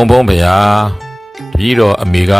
ုံဖုံဖေယာတကြီးတော်အမေက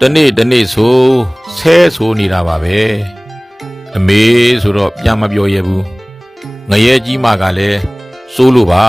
တနေ့တနေ့ဆိုဆဲဆိုနေတာပါပဲအမေဆိုတော့ပြန်မပြောရဘူးငရဲကြီးမကလည်းစိုးလို့ပါ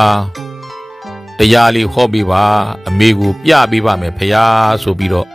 တရားလေးဟောပေးပါအမေကိုပြပေးပါမယ်ဖေယာဆိုပြီးတော့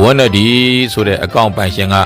ဝန္နဒီဆိုတဲ့အကောင့်ပိုင်ရှင်က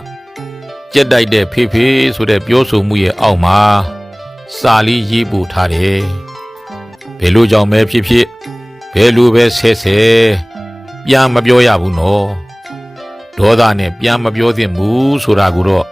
ကြက်တိုက်တဲ့ဖေးဖေးဆိုတဲ့ပြောဆိုမှုရဲ့အောက်မှာစာလေးရေးပို့ထားတယ်ဘယ်လိုကြောင့်ပဲဖြစ်ဖြစ် ဘယ်လိုပဲဆဲဆဲပြန်မပြောရဘူးနော်ဒေါသနဲ့ပြန်မပြောသင့်ဘူးဆိုတာကိုတော့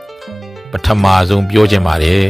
ပထမဆုံးပြောချင်ပါတယ်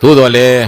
သို့တော်လည်း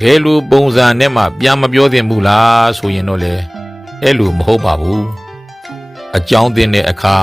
ဘယ်လိုပုံစံနဲ့မှပြန်မပြောသင့်ဘူးလားဆိုရင်တော့လေအဲ့လိုမဟုတ်ပါဘူးအကြောင်းတင်တဲ့အခါ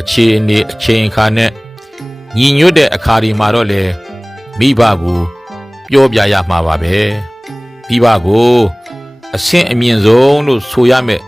အခြေအနေအချိန်အခါနဲ့ညီညွတ်တဲ့အခါဒီမှာတော့လေမိဘကိုပြောပြရမှာပါပဲမိဘကို အဆင့်အမြင့်ဆုံးလို့ဆိုရမယ်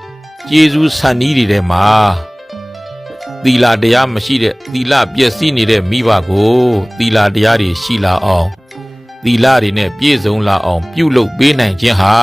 ကျေးဇူးဆန်နီးတွေထဲမှာသီလာတရားမရှိတဲ့သီလပျက်စီးနေတဲ့မိဘကိုသီလာတရားတွေရှိလာအောင်သီလတွေနဲ့ပြည့်စုံလာအောင်ပြုလုပ်ပေးနိုင်ခြင်းဟာ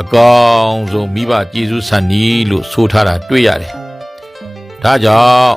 အကောင်းဆုံးမိဘကျေးဇူးဆန်နီးလို့ဆိုထားတာတွေ့ရတယ်။ဒါကြောင့်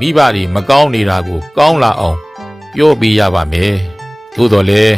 မိဘတွေမကောင်းနေတာကို ကောင်းလာအောင်ပြောပေးရပါမယ်။သို့တော်လည်း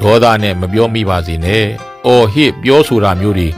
ဒေါသနဲ့မပြောမိပါစေနဲ့။ အော်ဟစ်ပြောဆိုတာမျိုးတွေ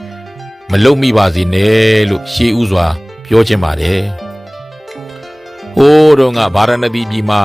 မလုပ်မိပါစေနဲ့လို့ရှေးဥစွာ ပြောချင်ပါတယ်။ဟိုးတော့ကဗာရဏသီပြည်မှာ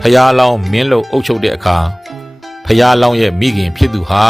ဖျားလောင်းမင်းလုံအုပ်ချုပ်တဲ့အခါဖျားလောင်းရဲ့မိခင်ဖြစ်သူဟာ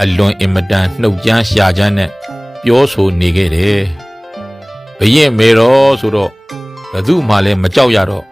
အလွန်အင်မတန်နှုတ်ကြမ်းရှာကြမ်းနဲ့ပြောဆိုနေခဲ့တယ်။ဘရင်မေတော်ဆိုတော့ဘယ်သူမှလည်းမကြောက်ရတော့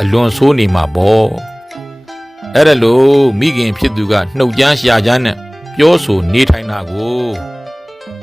အလွန်ဆိုးနေမှာပေါ့။အဲ့ဒါလို့မိခင်ဖြစ်သူကနှုတ်ကြမ်းရှာကြမ်းနဲ့ ပြောဆိုနေထိုင်တာကို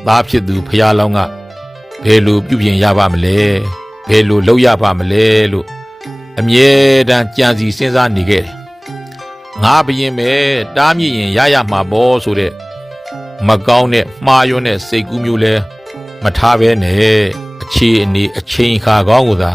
သားဖြစ်သူဖျားလောင်းကဘယ်လိုပြုပြင်ရပါမလဲဘယ်လိုလုပ်ရပါမလဲလို့အမြဲတမ်းကြံစီစဉ်းစားနေခဲ့တယ်။ငါဘရင်ပဲတားမြစ်ရင်ရရမှာပေါ့ဆိုတဲ့မကောင်းတဲ့မှားယွင်းတဲ့စိတ်ကူးမျိုးလဲမထားဘဲနဲ့အခြေအနေအချိန်ခါကောင်းကိုသာ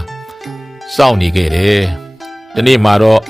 စောင့်နေခဲ့တယ်။ဒီနေ့မှာတော့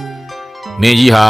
မင်းကြီးဟာ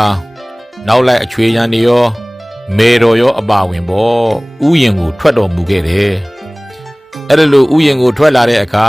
နောက်လိုက်အချွေရန်နေရော မေတော်ရောအပါဝင်ပေါ့ဥယျင်ကိုထွက်တော်မူခဲ့တယ်။အဲ့ဒါလို့ဥယျင်ကိုထွက်လာတဲ့အခါ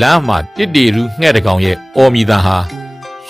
လမ်းမှာတစ်တီရူငှဲ့တကောင်ရဲ့အော်မီတန်ဟာ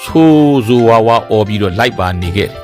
ဆိုးဆိုးဝါးဝါအော်ပြီးတော့လိုက်ပါနေခဲ့တယ်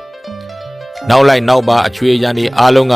။နောက်လိုက်နောက်ပါအချွေရန်တွေအားလုံးက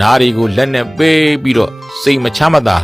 နားတွေကိုလက်နဲ့ပေးပြီးတော့စိတ်မချမ်းမသာ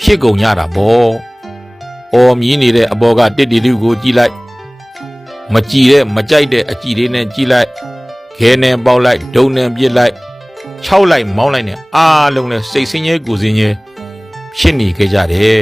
ဖြစ်ကုန်ကြတာပေါ့။အော်မြည်နေတဲ့အပေါ်ကတစ်တီရူကိုကြည့်လိုက်မကြည်တဲ့မကြိုက်တဲ့အကြည့်လေးနဲ့ကြည့်လိုက် ခဲနဲ့ပေါက်လိုက်ဒုံနဲ့ပြစ်လိုက်ခြောက်လိုက်မောင်းလိုက်နဲ့အားလုံးလဲစိတ်ဆင်းရဲကိုယ်ဆင်းရဲဖြစ်နေခဲ့ကြတယ်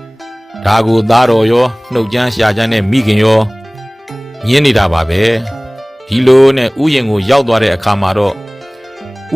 ။ဒါကိုသားတော်ရောနှုတ်ကြမ်းရှာကြမ်းနဲ့မိခင်ရောညင်းနေတာပါပဲ။ဒီလိုနဲ့ဥယျင်ကိုရောက်သွားတဲ့အခါမှာတော့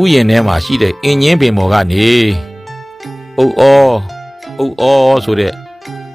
ဥယျင်ထဲမှာရှိတဲ့အင်းချင်းပင်ပေါ်ကနေအုတ်ဩအုတ်ဩဆိုတဲ့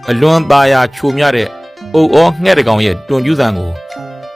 အလွန်သားရာချိုမြတဲ့အုတ်ဩငှဲ့တကောင်ရဲ့တွန်ကျူးသံကို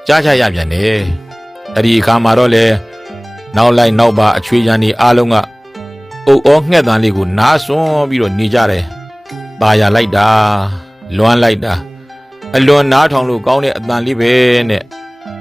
ကြားချရပြန်တယ်။ အဲ့ဒီအခါမှာတော့လေနောက်လိုက်နောက်ပါအချွေရန်ဒီအားလုံးကအုတ်ဩငှက်တန်လေးကိုနားစွန်းပြီးတော့နေကြတယ်။ตาရလိုက်တာလွမ်းလိုက်တာအလွန်နားထောင်လို့ကောင်းတဲ့အတန်လေးပဲနဲ့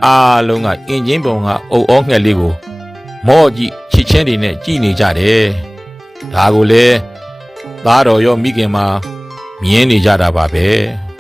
အားလုံးကအင်ဂျင်ပုံကအုတ်ဩငှက်လေးကိုမော့ကြည့်ချစ်ချင်းတွေနဲ့ကြည်နေကြတယ်။ဒါကိုလေသားတော်ရောမိခင်မှာမြင်နေကြတာပါပဲ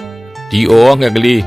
။ဒီဩဩငှက်ကလေး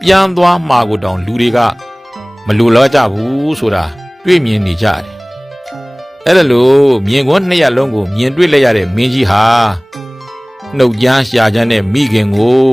ပြန်သွားမှာကိုတောင်လူတွေက မလူလောကြဘူးဆိုတာတွေ့မြင်နေကြတယ်။အဲ့ဒါလို့မြင်ကွန်းနှစ်ရက်လုံးကိုမြင်တွေ့လိုက်ရတဲ့မင်းကြီးဟာနှုတ်ကြမ်းရှာကြမ်းတဲ့မိခင်ကို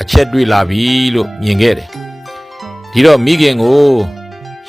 အချက်တွေ့လာပြီလို့မြင်ခဲ့တယ်။ဒီတော့မိခင်ကို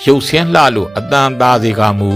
ရုပ်ဆင်းလှလို့အတန်သားစေကမူ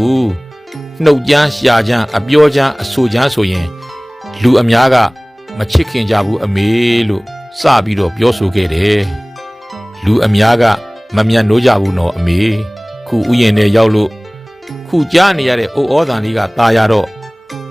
နှုတ်ကြမ်းရှာကြမ်းအပြောကြမ်းအဆူကြမ်းဆိုရင် လူအများကမချစ်ခင်ကြဘူးအမေလို့စပြီးတော့ပြောဆိုခဲ့တယ်။လူအများက မမြတ်နိုးကြဘူးနော်အမေခုဥယျာဉ်ထဲရောက်လို့ခုကြားနေရတဲ့အုတ်ဩတန်လေးကตาရတော့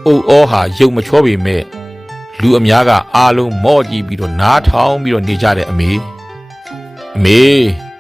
အုတ်ဩဟာရုပ်မချောပေမဲ့လူအများကအားလုံးမော့ကြည့်ပြီးတော့နားထောင်ပြီးတော့နေကြတဲ့အမေအမေ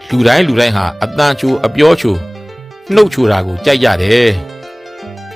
လူတိုင်းလူတိုင်းဟာအတန်ချိုအပြောချိုနှုတ်ချိုတာကိုကြိုက်ရတယ်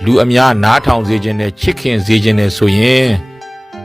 လူအများနားထောင်စေခြင်းနဲ့ချစ်ခင်စေခြင်းနဲ့ဆိုရင်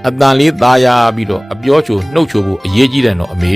အတန်လေးသားရပြီးတော့အပြောချိုနှုတ်ချိုဖို့အရေးကြီးတယ်နော်အမေ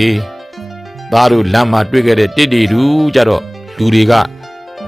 သားတို့လမ်းမှာတွေ့ခဲ့တဲ့တစ်တီတူကြတော့လူတွေက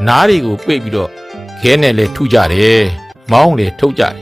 နားတွေကိုပိတ်ပြီးတော့ခဲနဲ့လဲထုကြတယ်မောင်းလေထုတ်ကြတယ်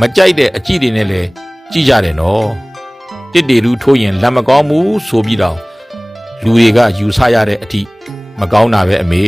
မကြိုက်တဲ့အကြည့်တွေနဲ့လည်းကြည့်ကြတယ်နော်တစ်တီလူထိုးရင်လက်မကောင်းဘူးဆိုပြီးတော့လူတွေကယူဆရတဲ့အထိမကောင်းတာပဲအမေ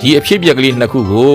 ဒီအဖြစ်အပျက်ကလေးနှစ်ခုကို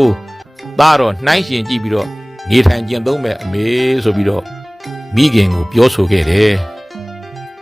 သားတော့နှိုင်းရှင်ကြည့်ပြီးတော့နေထိုင်ကျင့်သုံးမဲ့အမေဆိုပြီးတော့မိခင်ကိုပြောဆိုခဲ့တယ်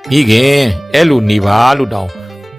မိခင်အဲ့လိုနေပါလို့တောင်း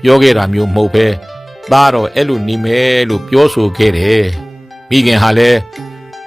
ပြောခဲ့တာမျိုးမဟုတ်ပဲသားတော့အဲ့လိုနေမယ်လို့ပြောဆိုခဲ့တယ်မိခင်ဟာလည်း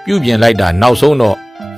ပြုပြင်လိုက်တာနောက်ဆုံးတော့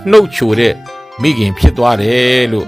နှုတ်ချိုတဲ့မိခင်ဖြစ်သွားတယ်လို့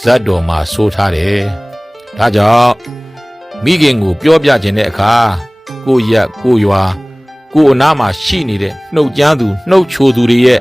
ဇတ်တော်မှာဆိုထားတယ်ဒါကြောင့်မိခင်ကိုပြောပြခြင်းတဲ့အခါကိုယ့်ရက်ကိုယ့်ရွာကိုယ့်အနားမှာရှိနေတဲ့နှုတ်ကြမ်းသူနှုတ်ချိုသူတွေရဲ့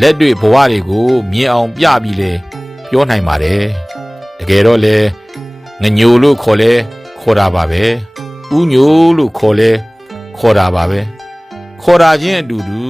လက်တွေ့ဘဝတွေကိုမြင်အောင်ပြပြီးလေပြောနိုင်ပါတယ် တကယ်တော့လေငညိုလို့ခေါ်လဲခေါ်တာပါပဲဥညိုလို့ခေါ်လဲခေါ်တာပါပဲခေါ်တာချင်းအတူတူ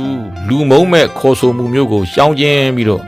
လူမုံမဲ့ခေါ်ဆိုမှုမျိုးကိုရှောင်ကျဉ်ပြီးတော့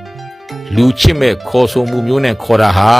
လူချစ်မဲ့ခေါ်ဆိုမှုမျိုးနဲ့ခေါ်တာဟာ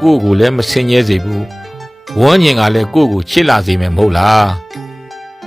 ကိုယ့်ကိုလည်းမစင်ញဲစေဘူးဝန်းကျင်ကလည်းကိုယ့်ကိုချစ်လာစေမယ်မဟုတ်လား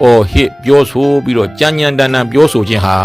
အော်ဟစ်ပြောဆိုပြီးတော့ကြမ်းကြမ်းတမ်းတမ်းပြောဆိုခြင်းဟာ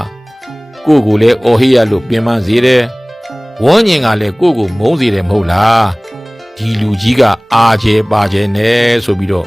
ကိုယ့်ကိုလည်းအော်ဟစ်ရလို့ပြင်ပန်းစေတယ် ဝန်းကျင်ကလည်းကိုယ့်ကိုမုန်းစေတယ်မဟုတ်လားဒီလူကြီးကအာကျဲပါကျဲနဲ့ဆိုပြီးတော့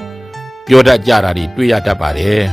ပြောတတ်ကြတာတွေတွေ့ရတတ်ပါတယ်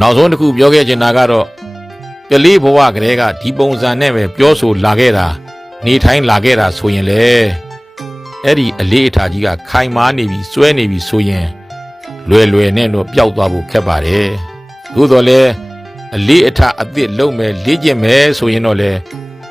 နောက်ဆုံးတစ်ခုပြောခဲ့ချင်တာကတော့ကလေးဘဝကလေးကဒီပုံစံနဲ့ပဲပြောဆိုလာခဲ့တာနေထိုင်လာခဲ့တာဆိုရင်လေအဲ့ဒီအလေးအထားကြီးကခိုင်မာနေပြီစွဲနေပြီဆိုရင်လွယ်လွယ်နဲ့တော့ပျောက်သွားဖို့ခက်ပါတယ်သို့တော်လည်းအလေးအထားအသစ်လုံးမယ်လေ့ကျင့်မယ်ဆိုရင်တော့လေ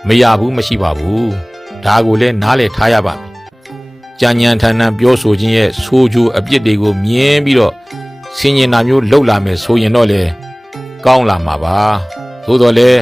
မရဘူးမရှိပါဘူးဒါကိုလည်းနားလည်ထားရပါမယ်ကြံညံထန်ထန်ပြောဆိုခြင်းရဲ့ဆိုးကျိုးအပြစ်တွေကိုမြင်ပြီးတော့ဆင်ញင်တာမျိုးလှုပ်လာမယ်ဆိုရင်တော့လေကောင်းလာမှာပါသို့တော်လည်း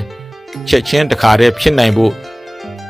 ချက်ချင်းတစ်ခါတည်းဖြစ်နိုင်ဖို့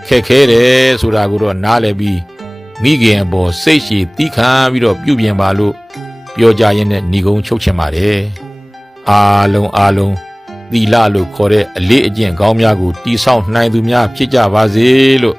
ခက်ခဲတယ်ဆိုတာကိုတော့နားလည်ပြီးမိခင်အပေါ်စိတ်ရှည်တီးခံပြီးတော့ပြုပြင်ပါလို့ပြောကြရင်းနဲ့ညီကုန်းချုပ်ချင်ပါတယ်အားလုံးအားလုံး သီလလို့ခေါ်တဲ့အလေးအကျင့်ကောင်းများကိုတိဆောက်နိုင်သူများဖြစ်ကြပါစေလို့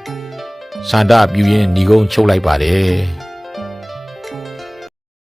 စန္ဒပြုရင်းညီကုန်းချုပ်လိုက်ပါတယ်